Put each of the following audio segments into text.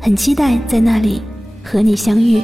很期待在那里和你相遇。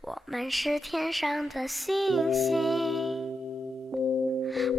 我们是天上的星星，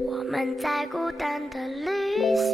我们在孤单的旅行，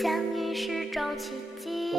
相遇是种奇迹，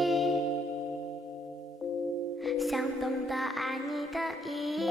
想懂得爱你的意义。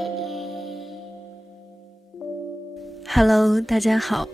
Hello，大家好。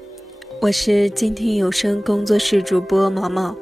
我是静听有声工作室主播毛毛，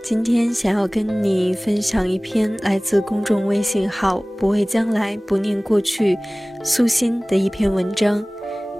今天想要跟你分享一篇来自公众微信号“不畏将来，不念过去”苏心的一篇文章。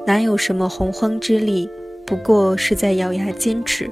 哪有什么洪荒之力，不过是在咬牙坚持。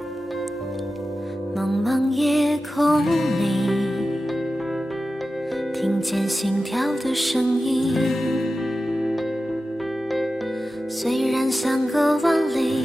茫茫夜空里，听见心跳的声音，虽然相隔万里。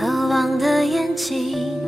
渴望的眼睛，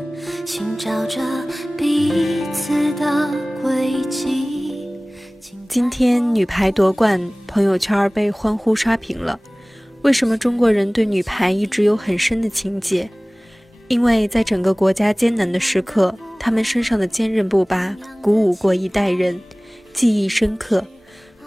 寻找着彼此的轨迹。今天女排夺冠，朋友圈被欢呼刷屏了。为什么中国人对女排一直有很深的情结？因为在整个国家艰难的时刻，他们身上的坚韧不拔鼓舞过一代人，记忆深刻。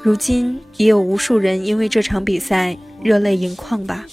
如今也有无数人因为这场比赛热泪盈眶吧。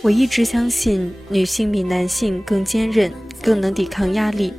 我一直相信，女性比男性更坚韧，更能抵抗压力，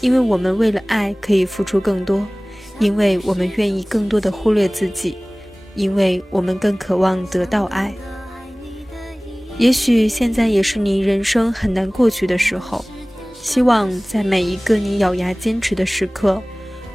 因为我们为了爱可以付出更多，因为我们愿意更多的忽略自己，因为我们更渴望得到爱。也许现在也是你人生很难过去的时候，希望在每一个你咬牙坚持的时刻，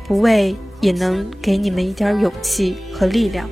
不畏也能给你们一点勇气和力量。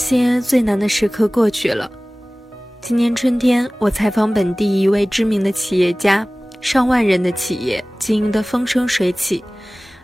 些最难的时刻过去了。今年春天，我采访本地一位知名的企业家，上万人的企业经营得风生水起。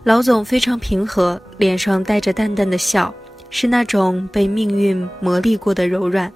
老总非常平和，脸上带着淡淡的笑，是那种被命运磨砺过的柔软。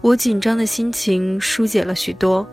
我紧张的心情疏解了许多，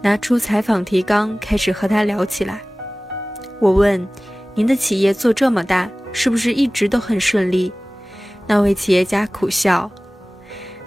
拿出采访提纲，开始和他聊起来。我问：“您的企业做这么大，是不是一直都很顺利？”那位企业家苦笑：“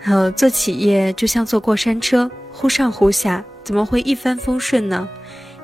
呃，做企业就像坐过山车，忽上忽下，怎么会一帆风顺呢？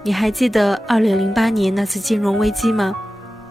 你还记得2008年那次金融危机吗？”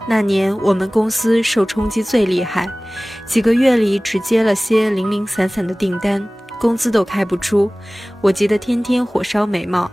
那年我们公司受冲击最厉害，几个月里只接了些零零散散的订单，工资都开不出，我急得天天火烧眉毛。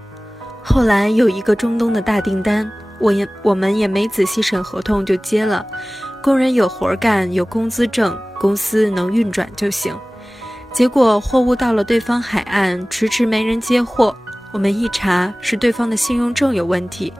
后来有一个中东的大订单，我也我们也没仔细审合同就接了，工人有活干，有工资挣，公司能运转就行。结果货物到了对方海岸，迟迟没人接货，我们一查是对方的信用证有问题，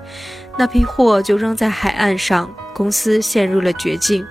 那批货就扔在海岸上。公司陷入了绝境，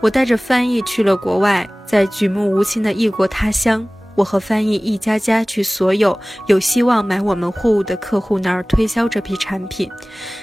我带着翻译去了国外，在举目无亲的异国他乡，我和翻译一家家去所有有希望买我们货物的客户那儿推销这批产品，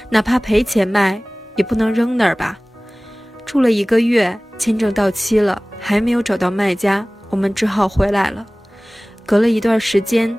哪怕赔钱卖，也不能扔那儿吧。住了一个月，签证到期了，还没有找到卖家，我们只好回来了。隔了一段时间，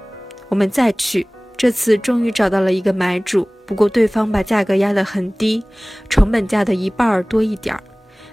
我们再去，这次终于找到了一个买主。不过对方把价格压得很低，成本价的一半儿多一点儿，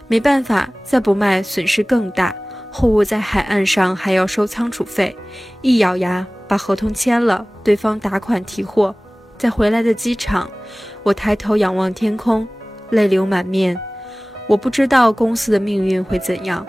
没办法，再不卖损失更大。货物在海岸上还要收仓储费，一咬牙把合同签了，对方打款提货。在回来的机场，我抬头仰望天空，泪流满面。我不知道公司的命运会怎样。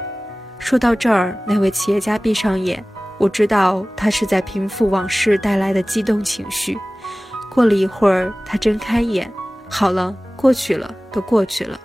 说到这儿，那位企业家闭上眼，我知道他是在平复往事带来的激动情绪。过了一会儿，他睁开眼，好了，过去了，都过去了，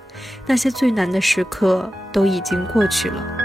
那些最难的时刻都已经过去了。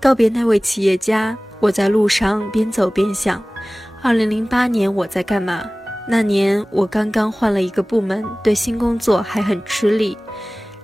告别那位企业家，我在路上边走边想：二零零八年我在干嘛？那年我刚刚换了一个部门，对新工作还很吃力，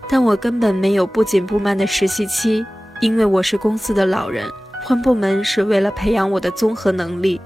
但我根本没有不紧不慢的实习期，因为我是公司的老人，换部门是为了培养我的综合能力、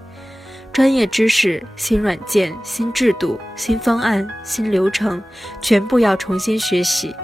专业知识、新软件、新制度、新方案、新流程，全部要重新学习。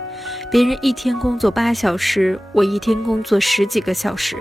别人一天工作八小时，我一天工作十几个小时。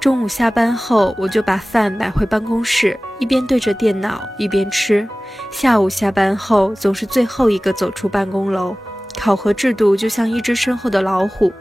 中午下班后，我就把饭买回办公室，一边对着电脑一边吃。下午下班后，总是最后一个走出办公楼。考核制度就像一只身后的老虎，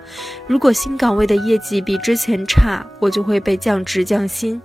如果新岗位的业绩比之前差，我就会被降职降薪。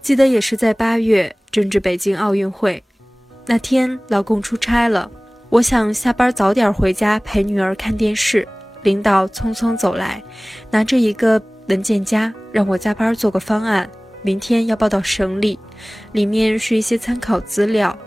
记得也是在八月，正值北京奥运会那天，老公出差了。我想下班早点回家陪女儿看电视。领导匆匆走来，拿着一个文件夹，让我加班做个方案，明天要报到省里，里面是一些参考资料。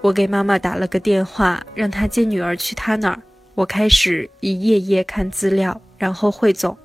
我给妈妈打了个电话，让她接女儿去她那儿。我开始一页页看资料，然后汇总。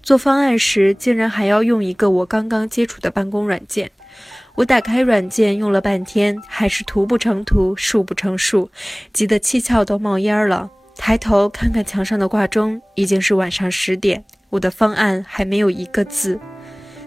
做方案时，竟然还要用一个我刚刚接触的办公软件。我打开软件用了半天，还是图不成图，数不成数，急得七窍都冒烟了。抬头看看墙上的挂钟，已经是晚上十点，我的方案还没有一个字。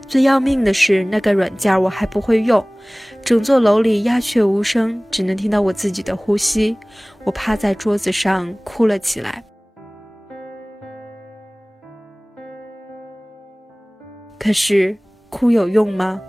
最要命的是，那个软件我还不会用。整座楼里鸦雀无声，只能听到我自己的呼吸。我趴在桌子上哭了起来。可是，哭有用吗？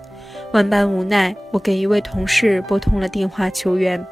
万般无奈，我给一位同事拨通了电话求援。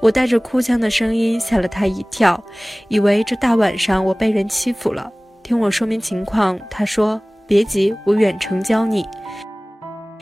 我带着哭腔的声音吓了他一跳，以为这大晚上我被人欺负了。听我说明情况，他说：“别急，我远程教你。”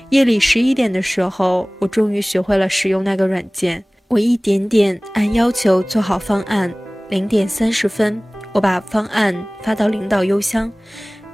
夜里十一点的时候，我终于学会了使用那个软件。我一点点按要求做好方案。零点三十分，我把方案发到领导邮箱，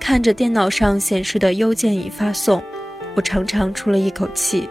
看着电脑上显示的邮件已发送。我长长出了一口气，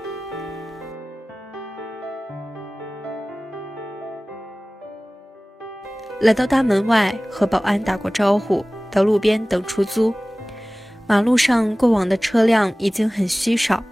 来到大门外和保安打过招呼，到路边等出租。马路上过往的车辆已经很稀少，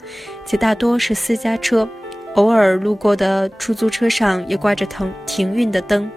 且大多是私家车。偶尔路过的出租车上也挂着停停运的灯。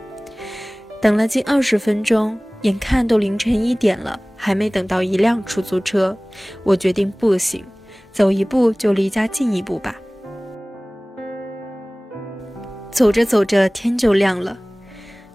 等了近二十分钟，眼看都凌晨一点了，还没等到一辆出租车，我决定步行，走一步就离家近一步吧。走着走着，天就亮了。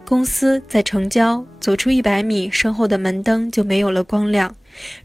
公司在城郊，走出一百米，身后的门灯就没有了光亮，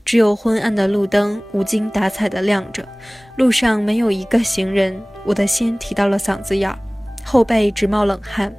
只有昏暗的路灯无精打采地亮着。路上没有一个行人，我的心提到了嗓子眼儿，后背直冒冷汗。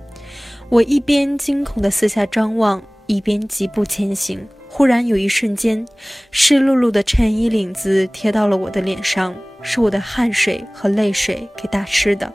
我一边惊恐地四下张望，一边疾步前行。忽然有一瞬间，湿漉漉的衬衣领子贴到了我的脸上，是我的汗水和泪水给打湿的。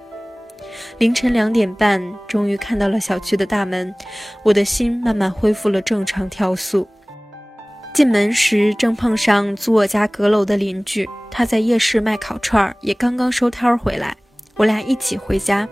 凌晨两点半，终于看到了小区的大门，我的心慢慢恢复了正常跳速。进门时正碰上租我家阁楼的邻居，他在夜市卖烤串，也刚刚收摊回来，我俩一起回家。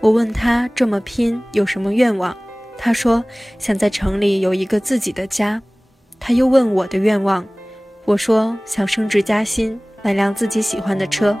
我问他这么拼有什么愿望，他说想在城里有一个自己的家。他又问我的愿望，我说想升职加薪，买辆自己喜欢的车。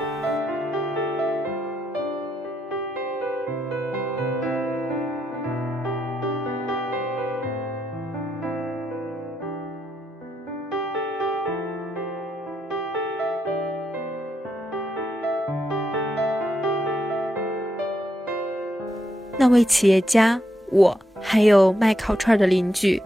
那位企业家，我还有卖烤串的邻居，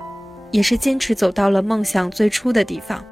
也是坚持走到了梦想最初的地方。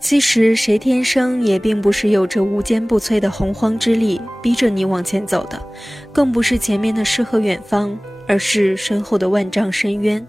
其实，谁天生也并不是有着无坚不摧的洪荒之力逼着你往前走的，更不是前面的诗和远方，而是身后的万丈深渊。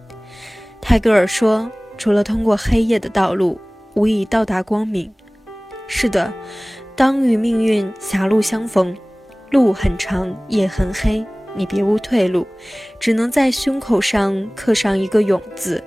泰戈尔说：“除了通过黑夜的道路，无以到达光明。”是的，当与命运狭路相逢，路很长，夜很黑。你别无退路，只能在胸口上刻上一个“勇”字，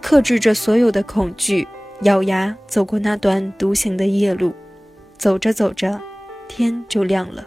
克制着所有的恐惧，咬牙走过那段独行的夜路。走着走着，天就亮了。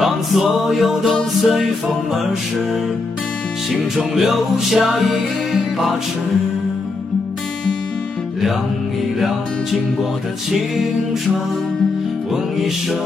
当所有都随风而逝，心中留下一把尺，量一量经过的青春，问一声，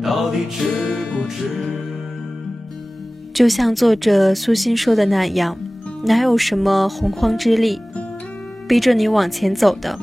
到底值不值？就像作者苏欣说的那样，哪有什么洪荒之力逼着你往前走的？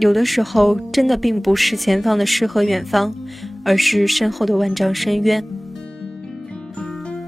有的时候，真的并不是前方的诗和远方，而是身后的万丈深渊。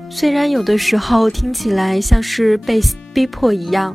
虽然有的时候听起来像是被逼迫一样，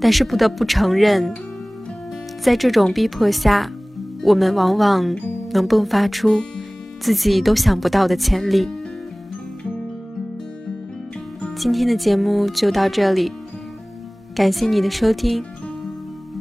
但是不得不承认，在这种逼迫下，我们往往能迸发出自己都想不到的潜力。今天的节目就到这里，感谢你的收听。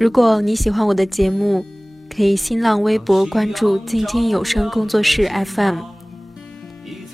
如果你喜欢我的节目，可以新浪微博关注“静听有声工作室 FM”。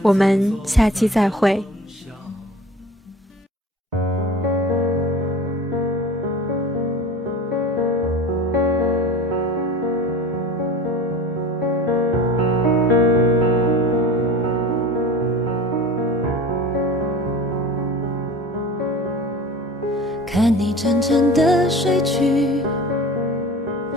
我们下期再会。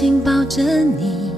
紧抱着你，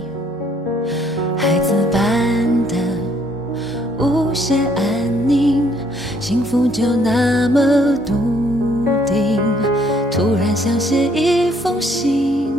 孩子般的无限安宁，幸福就那么笃定。突然想写一封信，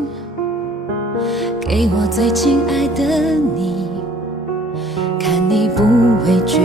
给我最亲爱的你，看你不畏惧。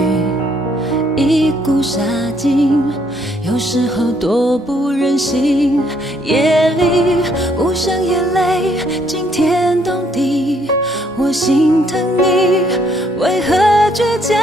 一股杀劲，有时候多不忍心。夜里无声眼泪惊天动地，我心疼你，为何倔强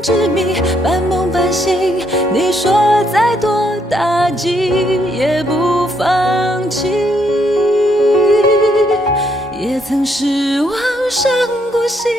执迷，半梦半醒？你说再多打击也不放弃，也曾失望伤过心，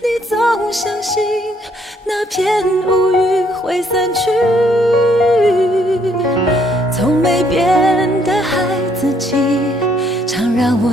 你总相信。那片乌云会散去，从没变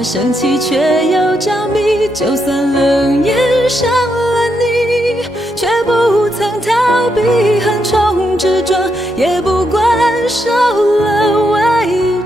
生气却又着迷。就算冷眼伤了你，却不曾逃避，横冲直撞，也不管受了委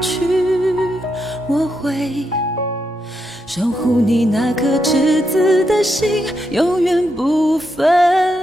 屈，我会守护你那颗赤子的心，永远不分。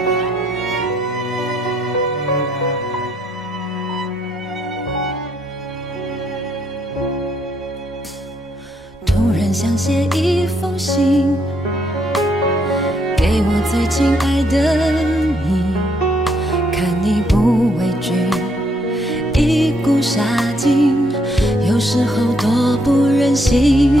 时候多不忍心。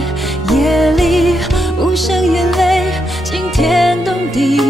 夜里无声眼泪惊天动地，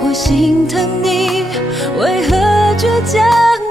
我心疼你，为何倔强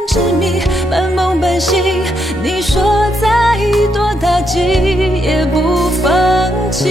执迷，半梦半醒？你说再多打击也不放弃。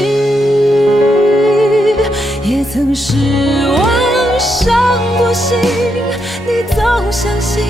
也曾失望伤过心，你总相信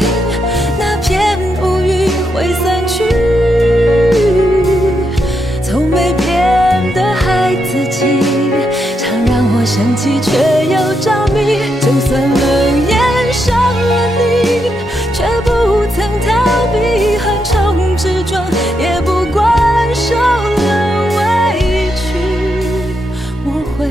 就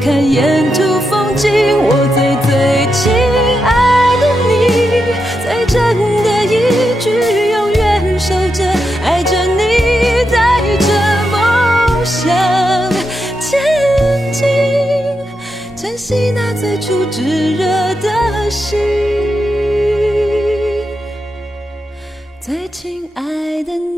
看沿途